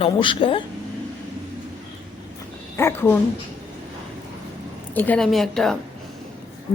নমস্কার। এখন এখানে আমি একটা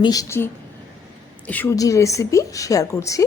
মিষ্টি সুজির রেসিপি শেয়ার করছি।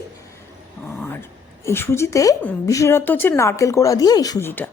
আর এই সুজিতে বিশেষত্ব হচ্ছে নারকেল কোড়া দিয়ে এই সুজিটা।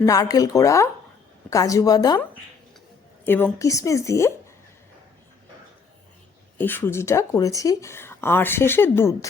নারকেল কোড়া, কাজু বাদাম এবং কিশমিশ দিয়ে এই সুজিটা করেছি। আর শেষে দুধ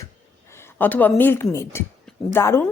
অথবা মিল্ক মিড দারুণ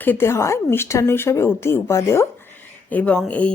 খেতে হয়, মিষ্টান্ন হিসাবে অতি উপাদেয়। এবং এই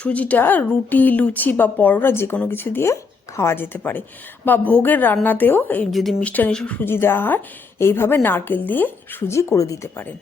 সুজিটা রুটি, লুচি বা পরোটা যে কোনো কিছু দিয়ে খাওয়া যেতে পারে। বা ভোগের রান্নাতেও যদি মিষ্টান্ন হিসেবে সুজি দেওয়া হয়, এইভাবে নারকেল দিয়ে সুজি করে দিতে পারেন।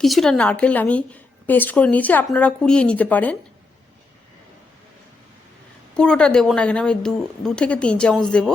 কিছুটা নারকেল আমি পেস্ট করে নিয়েছি, আপনারা কুড়িয়ে নিতে পারেন। পুরোটা দেবো না, এখানে আমি দু দু থেকে তিন চামচ দেবো।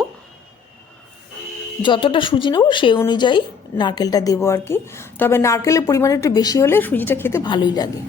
যতটা সুজি নেব সেই অনুযায়ী নারকেলটা দেবো আর কি। তবে নারকেলের পরিমাণ একটু বেশি হলে সুজিটা খেতে ভালোই লাগে।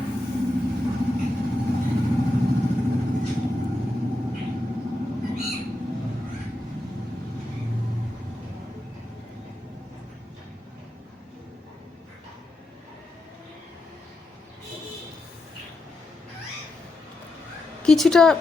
কিছুটা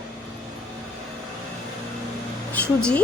সুজি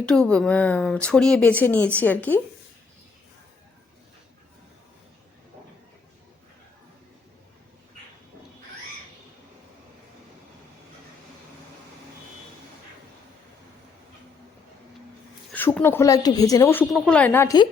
একটু ছড়িয়ে বেছে নিয়েছি আর কি। শুকনো খোলা একটু ভেজে নেব। শুকনো খোলায় না, ঠিক?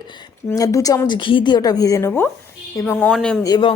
দু চামচ ঘি দিয়ে ওটা ভেজে নেব। এবং অনেক এবং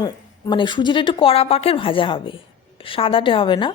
মানে সুজিটা একটু কড়া পাকের ভাজা হবে। সাদাটে হবে না।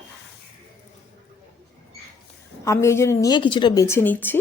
আমি ওই জন্য নিয়ে কিছুটা বেছে নিচ্ছি।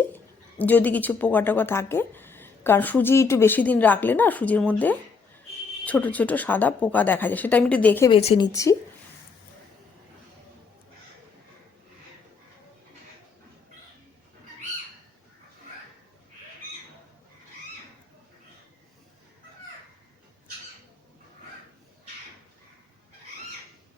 যদি কিছু পোকা টোকা থাকে, কারণ সুজি একটু বেশি দিন রাখলে না সুজির মধ্যে ছোট ছোট সাদা পোকা দেখা যায়। সেটা আমি একটু দেখে বেছে নিচ্ছি।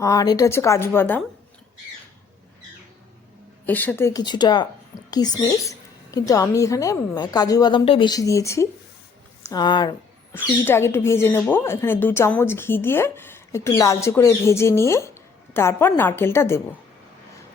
আর এটা হচ্ছে কাজু বাদাম। এর সাথে কিছুটা কিশমিশ কিন্তু আমি এখানে কাজু বাদামটাই বেশি দিয়েছি। আর সুজিটা আগে একটু ভেজে নেব। এখানে দু চামচ ঘি দিয়ে একটু লালচে করে ভেজে নিয়ে তারপর নারকেলটা দেব।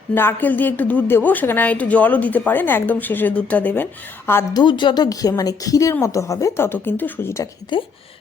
নারকেল দিয়ে একটু দুধ দেবো, সেখানে একটু জলও দিতে পারেন, একদম শেষে দুধটা দেবেন। আর দুধ যত ঘি মানে ক্ষীরের মতো হবে, তত কিন্তু সুজিটা খেতে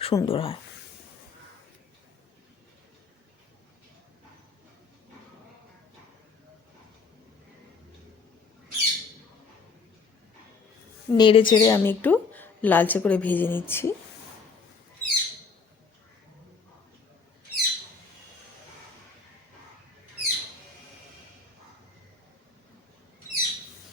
সুন্দর হয়। নেড়ে চেড়ে আমি একটু লালচে করে ভেজে নিচ্ছি।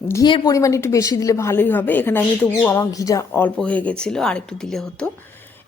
ঘিয়ের পরিমাণ একটু বেশি দিলে ভালোই হবে। এখানে আমি তবু আমার ঘিটা অল্প হয়ে গেছিল, আর একটু দিলে হতো।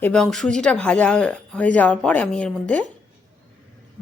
এবং সুজিটা ভাজা হয়ে যাওয়ার পর আমি এর মধ্যে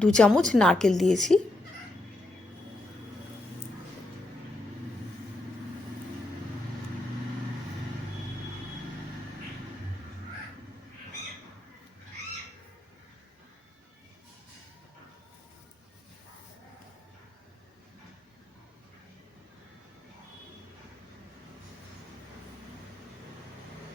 দু চামচ নারকেল দিয়েছি।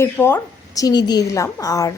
এরপর চিনি দিয়ে দিলাম আর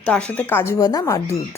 তার সাথে কাজু বাদাম আর দুধ।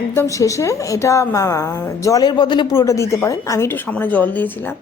একদম শেষে এটা জলের বদলে পুরোটা দিতে পারেন। আমি একটু সামনে জল দিয়েছিলাম।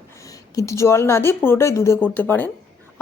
কিন্তু জল না দিয়ে পুরোটাই দুধে করতে পারেন।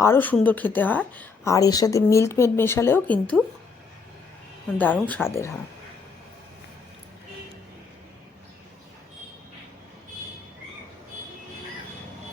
আরও সুন্দর খেতে হয়। আর এর সাথে মিল্ক মেড মেশালেও কিন্তু দারুণ স্বাদের হয়।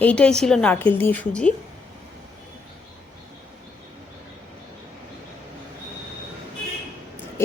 এইটাই ছিল নারকেল দিয়ে সুজি।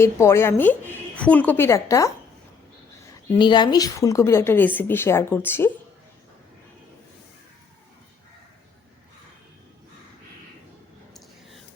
এরপরে আমি ফুলকপির একটা নিরামিষ ফুলকপির একটা রেসিপি শেয়ার করছি।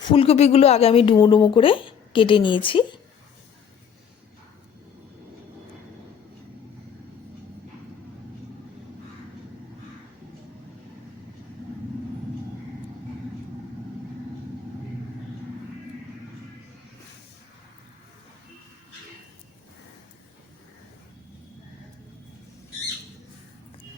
ফুলকপিগুলো আগে আমি ডুমো ডুমো করে কেটে নিয়েছি।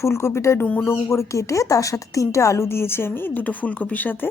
ফুলকপিটা ডুমো ডুমো করে কেটে তার সাথে তিনটে আলু দিয়েছি আমি দুটো ফুলকপির সাথে।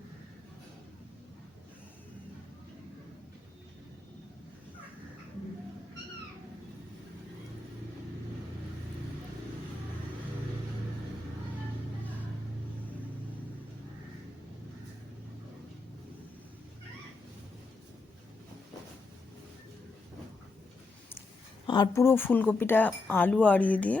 আর পুরো ফুলকপিটা আলু আড়িয়ে দিয়ে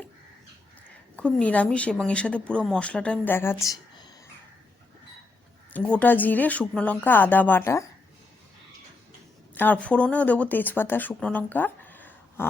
খুব নিরামিষ এবং এর সাথে পুরো মশলাটা আমি দেখাচ্ছি। গোটা জিরে, শুকনো লঙ্কা, আদা বাটা আর ফোড়নেও দেবো তেজপাতা, শুকনো লঙ্কা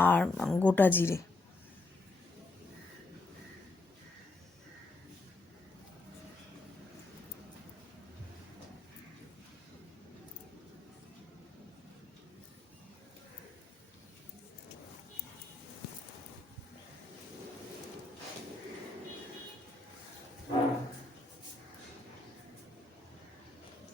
আর গোটা জিরে।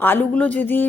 আলুগুলো যদি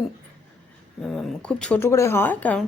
খুব ছোট করে হয়, কারণ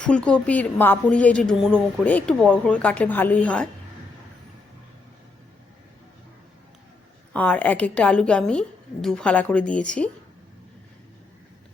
ফুলকপির মাপ অনুযায়ী একটু ডুমো ডুমো করে একটু বড় করে কাটলে ভালোই হয়। আর এক একটা আলুকে আমি দু ফালা করে দিয়েছি।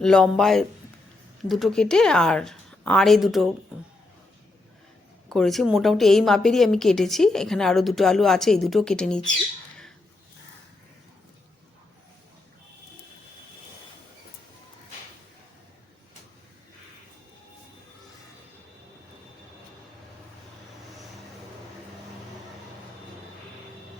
লম্বায় দুটো কেটে আর আড়ে দুটো করেছি। মোটামুটি এই মাপেরই আমি কেটেছি। এখানে আরও দুটো আলু আছে, এই দুটো কেটে নিচ্ছি।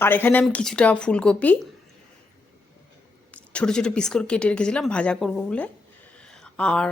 আর এখানে আমি কিছুটা ফুলকপি, ছোট ছোট পিস করে কেটে রেখেছিলাম, ভাজা করব বলে। আর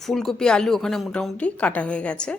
ফুলকপি, আলু ওখানে মোটামুটি কাটা হয়ে গেছে।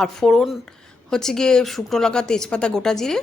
আর ফোড়ন হচ্ছে গিয়ে শুকনো লঙ্কা, তেজপাতা, গোটা জিরে,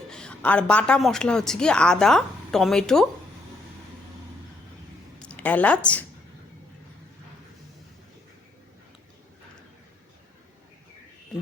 আর বাটা মশলা হচ্ছে গিয়ে আদা, টমেটো, এলাচ,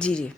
জিরে।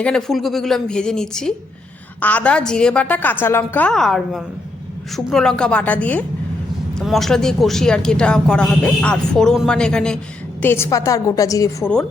এখানে ফুলকপিগুলো আমি ভেজে নিচ্ছি। আদা, জিরে বাটা, কাঁচা লঙ্কা আর শুকনো লঙ্কা বাটা দিয়ে মশলা দিয়ে কষি আর কি এটা করা হবে। আর ফোড়ন মানে এখানে তেজপাতা আর গোটা জিরে ফোড়ন।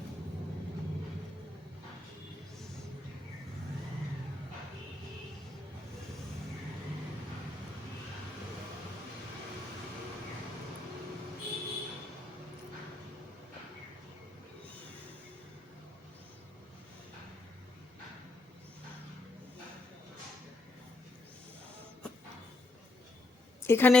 এখানে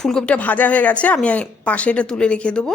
ফুলকপিটা ভাজা হয়ে গেছে, আমি পাশে এটা তুলে রেখে দেবো।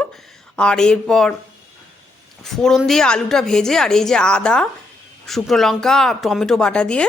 আর এরপর ফোড়ন দিয়ে আলুটা ভেজে, আর এই যে আদা, শুকনো লঙ্কা, টমেটো বাটা দিয়ে,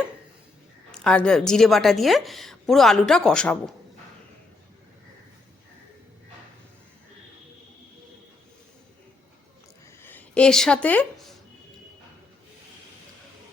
আর জিরে বাটা দিয়ে পুরো আলুটা কষাবো। এর সাথে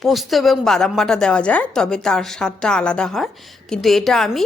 পোস্ত এবং বাদাম বাটা দেওয়া যায়, তবে তার স্বাদটা আলাদা হয়। কিন্তু এটা আমি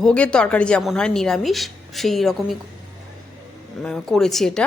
ভোগের তরকারি যেমন হয়, নিরামিষ, সেই রকমই করেছি এটা।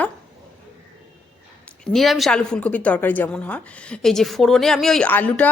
নিরামিষ আলু ফুলকপির তরকারি যেমন হয়। এই যে ফোড়নে আমি ওই আলুটা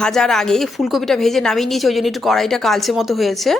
ভাজার আগেই ফুলকপিটা ভেজে নামিয়ে নিয়েছি, ওই জন্য একটু কড়াইটা কালচে মতো হয়েছে।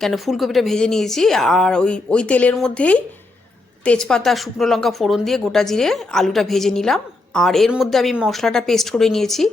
কেন ফুলকপিটা ভেজে নিয়েছি, আর ওই ওই তেলের মধ্যেই তেজপাতা, শুকনো লঙ্কা ফোড়ন দিয়ে গোটা জিরে আলুটা ভেজে নিলাম। আর এর মধ্যে আমি মশলাটা পেস্ট করে নিয়েছি।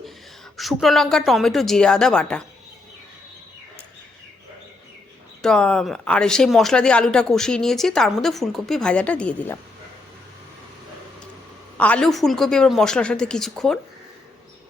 শুকনো লঙ্কা, টমেটো, জিরে, আদা, বাটা। আর সেই মশলা দিয়ে আলুটা কষিয়ে নিয়েছি, তার মধ্যে ফুলকপি ভাজাটা দিয়ে দিলাম। আলু, ফুলকপি, এবার মশলার সাথে কিছুক্ষণ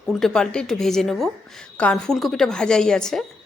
উল্টে পাল্টে একটু ভেজে নেব। কারণ ফুলকপিটা ভাজাই আছে।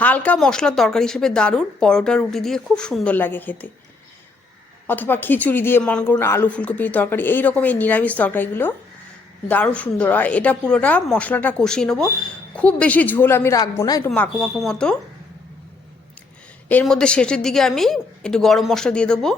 হালকা মশলার তরকারি হিসেবে দারুণ, পরোটা, রুটি দিয়ে খুব সুন্দর লাগে খেতে। অথবা খিচুড়ি দিয়ে মনে করুন আলু ফুলকপির তরকারি এই রকম এই নিরামিষ তরকারিগুলো দারুণ সুন্দর হয়। এটা পুরোটা মশলাটা কষিয়ে নেব। খুব বেশি ঝোল আমি রাখব না, একটু মাখো মাখো মতো। এর মধ্যে শেষের দিকে আমি একটু গরম মশলা দিয়ে দেবো।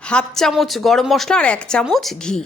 হাফ চামচ গরম মশলা আর এক চামচ ঘি।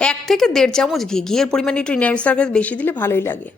এক থেকে দেড় চামচ ঘি। ঘিয়ের পরিমাণ একটু নিরামিষ তরকারি বেশি দিলে ভালোই লাগে।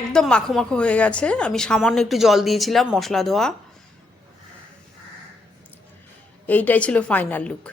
একদম মাখো মাখো হয়ে গেছে। আমি সামান্য একটু জল দিয়েছিলাম, মশলা ধোয়া। এইটাই ছিল ফাইনাল লুক